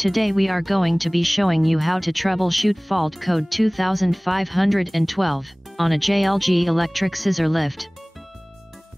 Today we are going to be showing you how to troubleshoot fault code 2512 on a JLG electric scissor lift.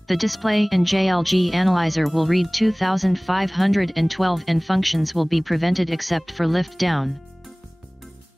The display and JLG analyzer will read 2512 and functions will be prevented except for lift down.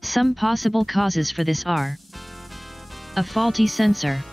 Some possible causes for this are a faulty sensor,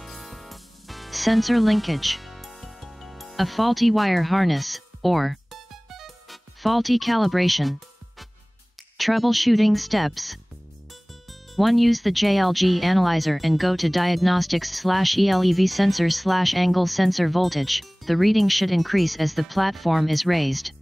sensor linkage, a faulty wire harness, or faulty calibration. Troubleshooting steps 1. Use the JLG analyzer and go to diagnostics slash ELEV sensor slash angle sensor voltage, the reading should increase as the platform is raised.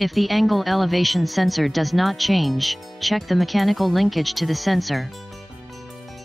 If the angle elevation sensor does not change, check the mechanical linkage to the sensor.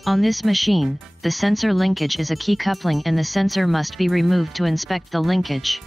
On this machine, the sensor linkage is a key coupling and the sensor must be removed to inspect the linkage.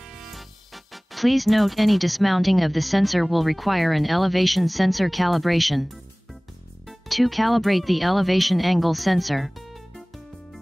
Please note any dismounting of the sensor will require an elevation sensor calibration. 2. Calibrate the elevation angle sensor.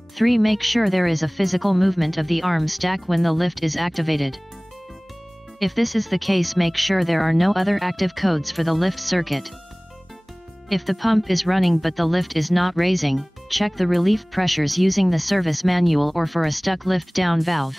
3. Make sure there is a physical movement of the arm stack when the lift is activated. If this is the case make sure there are no other active codes for the lift circuit. If the pump is running but the lift is not raising, check the relief pressures using the service manual or for a stuck lift down valve.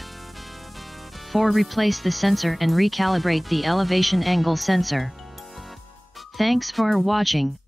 4. Replace the sensor and recalibrate the elevation angle sensor. Thanks for watching.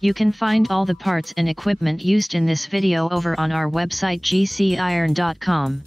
You can find all the parts and equipment used in this video over on our website gciron.com.